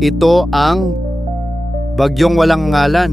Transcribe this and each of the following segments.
Ito ang Bagyong Walang Ngalan.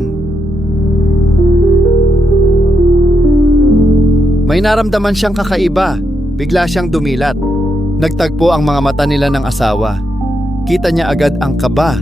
May naramdaman siyang kakaiba, bigla siyang dumilat. Nagtagpo ang mga mata nila ng asawa. Kita niya agad ang kaba.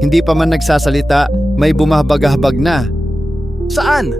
Hindi pa man nagsasalita, may bumabagahbag na. Saan?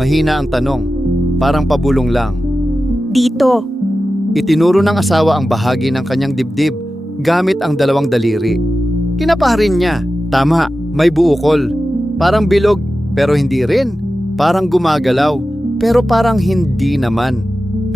Mahina ang tanong, parang pabulong lang. Dito. Itinuro ng asawa ang bahagi ng kanyang dibdib gamit ang dalawang daliri. Kinapaharin niya. Tama, may buukol. Parang bilog, pero hindi rin. Parang gumagalaw, pero parang hindi naman.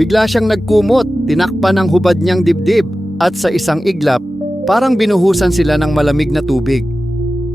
Bigla siyang nagkumot, tinakpan ang hubad niyang dibdib, at sa isang iglap, parang binuhusan sila ng malamig na tubig.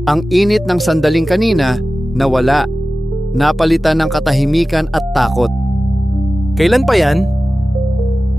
Ang init ng sandaling kanina, nawala. Napalitan ng katahimikan at takot. Kailan pa yan?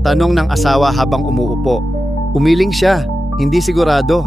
Tanong ng asawa habang umuupo. Umiling siya, hindi sigurado.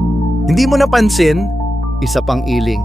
Hindi mo napansin? Isa pang iling.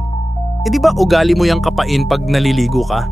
Eh di ba ugali mo yung kapain pag naliligo ka?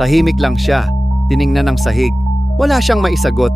Tahimik lang siya, tiningnan ng sahig. Wala siyang maisagot.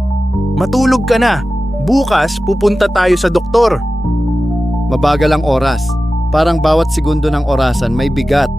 Matulog ka na. Bukas pupunta tayo sa doktor. Mabagal ang oras. Parang bawat segundo ng orasan may bigat.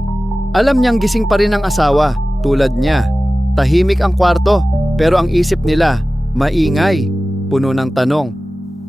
Alam niyang gising pa rin ang asawa, tulad niya. Tahimik ang kwarto, pero ang isip nila, maingay. Puno ng tanong.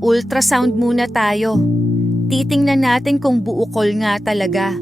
Ultrasound muna tayo. Titingnan natin kung buukol nga talaga.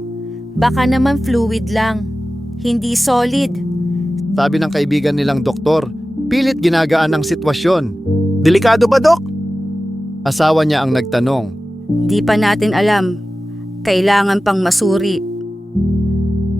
Baka naman fluid lang. Hindi solid. Sabi ng kaibigan nilang doktor, pilit ginagaan ang sitwasyon. Delikado ba, Dok? Asawa niya ang nagtanong. Di pa natin alam. Kailangan pang masuri.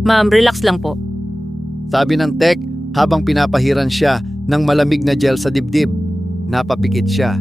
Ma'am, relax lang po. Sabi ng tech habang pinapahiran siya ng malamig na gel sa dibdib. Napapikit siya.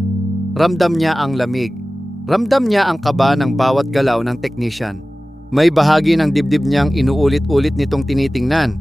Ramdam niya ang lamig. Ramdam niya ang kaba ng bawat galaw ng technician. May bahagi ng dibdib niyang inuulit-ulit nitong tinitingnan.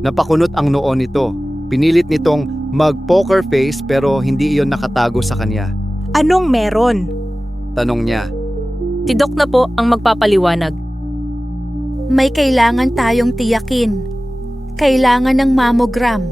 Napakunot ang noo nito. Pinilit nitong mag-poker face pero hindi iyon nakatago sa kanya. Anong meron? Tanong niya. Si Doc na po ang magpapaliwanag. May kailangan tayong tiyakin. Kailangan ng mammogram.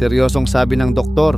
Seryosong sabi ng doktor.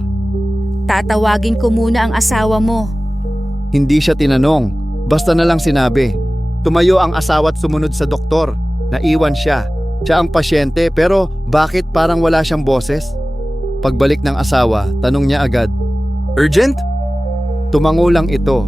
Tatawagin ko muna ang asawa mo. Hindi siya tinanong, basta na lang sinabi. Tumayo ang asawa at sumunod sa doktor. Naiwan siya. Siya ang pasyente pero bakit parang wala siyang boses? Pagbalik ng asawa, tanong niya agad. Urgent? Tumango lang ito.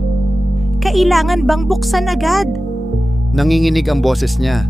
Kailangan bang buksan agad? Nanginginig ang boses niya.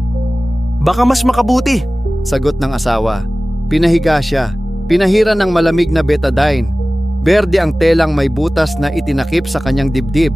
Baka mas makabuti. Sagot ng asawa. Pinahiga siya. Pinahira ng malamig na betadine. Berde ang telang may butas na itinakip sa kanyang dibdib.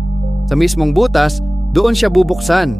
Sa mismong butas, doon siya bubuksan.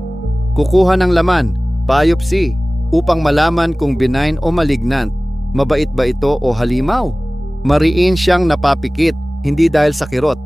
Kukuha ng laman, biopsy, upang malaman kung benign o malignant. Mabait ba ito o halimaw? Mariin siyang napapikit, hindi dahil sa kirot,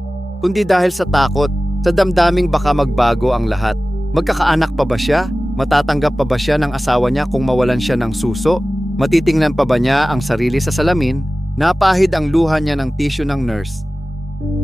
kundi dahil sa takot, sa damdaming baka magbago ang lahat. Magkakaanak pa ba siya? Matatanggap pa ba siya ng asawa niya kung mawalan siya ng suso? Matitingnan pa ba niya ang sarili sa salamin? Napahid ang luha niya ng tissue ng nurse.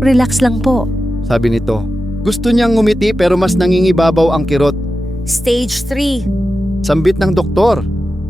Relax lang po. Sabi nito. Gusto niyang ngumiti pero mas nangingibabaw ang kirot. Stage 3. Sambit ng doktor.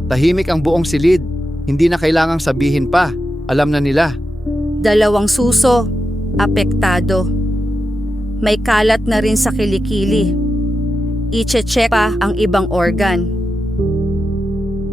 Tahimik ang buong silid. Hindi na kailangang sabihin pa. Alam na nila. Dalawang suso. Apektado. May kalat na rin sa kilikili. Iche-check pa ang ibang organ.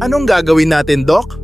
Anong gagawin natin, Doc?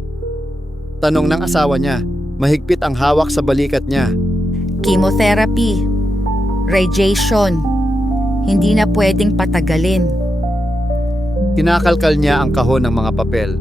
Tanong ng asawa niya. Mahigpit ang hawak sa balikat niya. Chemotherapy. Radiation. Hindi na pwedeng patagalin. Kinakalkal niya ang kahon ng mga papel.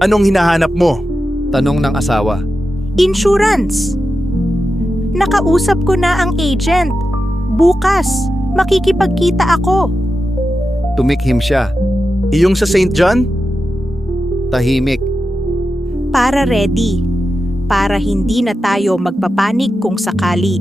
Anong hinahanap mo? Tanong ng asawa. Insurance. Nakausap ko na ang agent. Bukas, makikipagkita ako. Tumikhim siya. Iyong sa St. John? Tahimik. Para ready. Para hindi na tayo magpapanik kung sakali.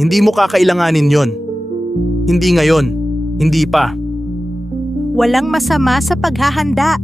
Hindi mo kakailanganin yon. Hindi ngayon. Hindi pa. Walang masama sa paghahanda.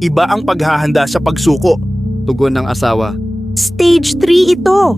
Iba ang paghahanda sa pagsuko. Tugon ng asawa. Stage 3 ito.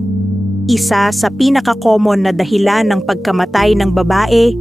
Isa sa pinaka-common na dahilan ng pagkamatay ng babae.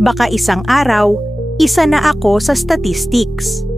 Baka isang araw, isa na ako sa statistics.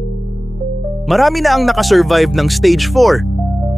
Marami na ang nakasurvive ng stage 4.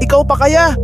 Ikaw pa kaya?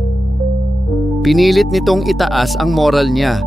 Pinilit nitong itaas ang moral niya.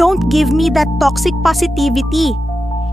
Don't give me that toxic positivity.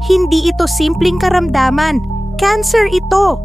Hindi ito simpleng karamdaman. Cancer ito.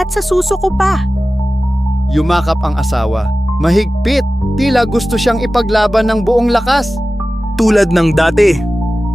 At sa suso ko pa. Yumakap ang asawa. Mahigpit. Tila gusto siyang ipaglaban ng buong lakas. Tulad ng dati.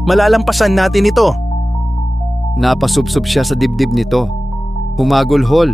Malalampasan natin ito. Napasubsob siya sa dibdib nito. Humagulhol.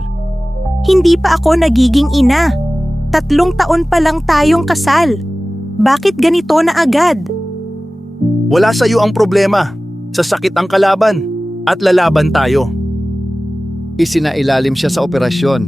Hindi pa ako nagiging ina. Tatlong taon pa lang tayong kasal. Bakit ganito na agad? Wala sa iyo ang problema. Sa sakit ang kalaban. At lalaban tayo. Isinailalim siya sa operasyon.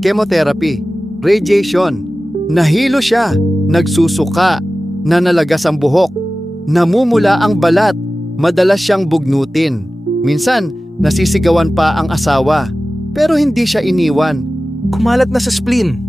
Chemotherapy. Radiation. Nahilo siya. Nagsusuka. Nanalagas ang buhok. Namumula ang balat. Madalas siyang bugnutin. Minsan, nasisigawan pa ang asawa. Pero hindi siya iniwan. Kumalat na sa spleen.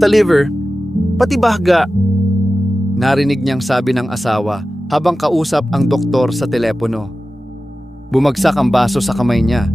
Sa liver. Pati bahga. Narinig niyang sabi ng asawa habang kausap ang doktor sa telepono. Bumagsak ang baso sa kamay niya.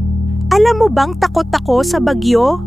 Alam mo bang takot ako sa bagyo?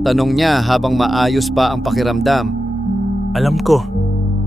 Tanong niya habang maayos pa ang pakiramdam. Alam ko.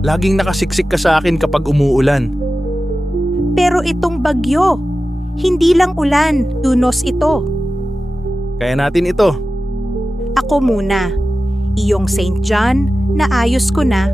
Laging nakasiksik ka sa akin kapag umuulan. Pero itong bagyo, hindi lang ulan, dunos ito. Kaya natin ito. Ako muna. Iyong St. John, naayos ko na.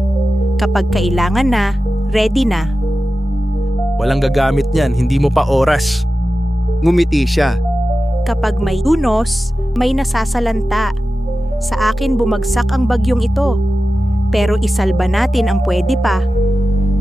Kapag kailangan na, ready na. Walang gagamit niyan, hindi mo pa oras. Ngumiti siya. Kapag may dunos, may nasasalanta. Sa akin bumagsak ang bagyong ito. Pero isalba natin ang pwede pa.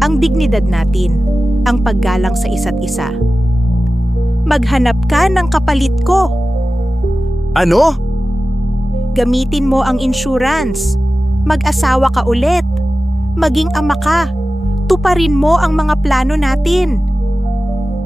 Ang dignidad natin, ang paggalang sa isa't isa. Maghanap ka ng kapalit ko. Ano? Gamitin mo ang insurance. Mag-asawa ka ulit. Maging ama ka. Tuparin mo ang mga plano natin.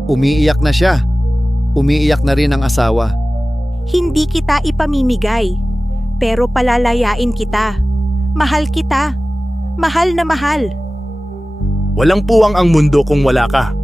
Umiiyak na siya. Umiiyak na rin ang asawa. Hindi kita ipamimigay, pero palalayain kita. Mahal kita. Mahal na mahal. Walang puwang ang mundo kung wala ka.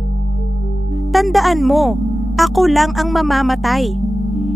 Tandaan mo, ako lang ang mamamatay.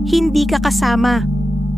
Hindi ka kasama.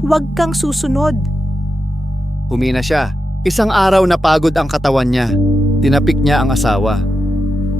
Huwag kang susunod. Humina siya. Isang araw na pagod ang katawan niya. Tinapik niya ang asawa.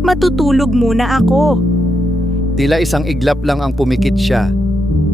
Matutulog muna ako. Tila isang iglap lang ang pumikit siya.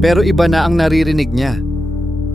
Pero iba na ang naririnig niya.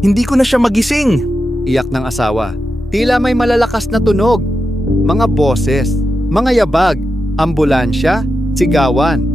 Hindi ko na siya magising. Iyak ng asawa. Tila may malalakas na tunog. Mga boses, mga yabag, ambulansya, sigawan.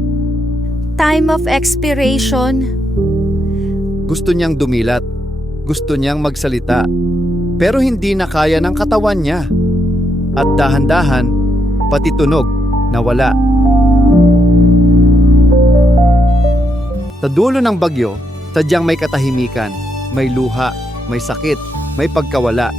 Time of expiration. Gusto niyang dumilat. Gusto niyang magsalita. Pero hindi na kaya ng katawan niya. At dahan-dahan, pati tunog, nawala. Sa dulo ng bagyo, sadyang may katahimikan, may luha, may sakit, may pagkawala.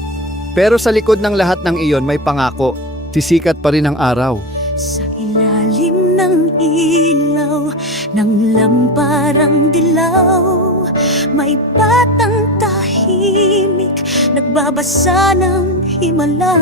Pero sa likod ng lahat ng iyon may pangako, sisikat pa rin ang araw. Sa ilalim ng ilaw ng lamparang dilaw May batang tahimik nagbabasa ng himala.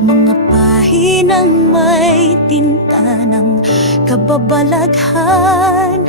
Mga pahinang may tinta ng kababalaghan.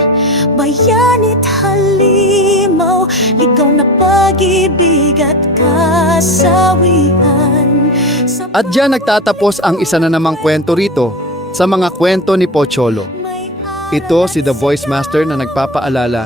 Bayanit halimaw, ligaw na pag-ibig at kasawian. Sa At diyan nagtatapos ang isa na namang kwento rito sa mga kwento ni Pocholo. Ito si The Voice Master na nagpapaalala,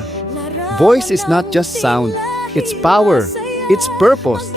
Voice is not just sound, it's power, it's purpose.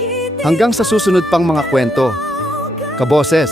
Hanggang sa susunod pang mga kwento. Kaboses,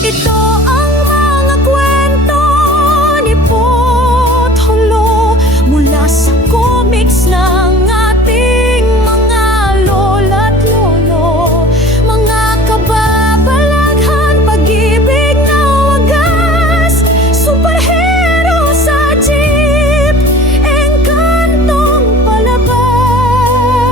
Ito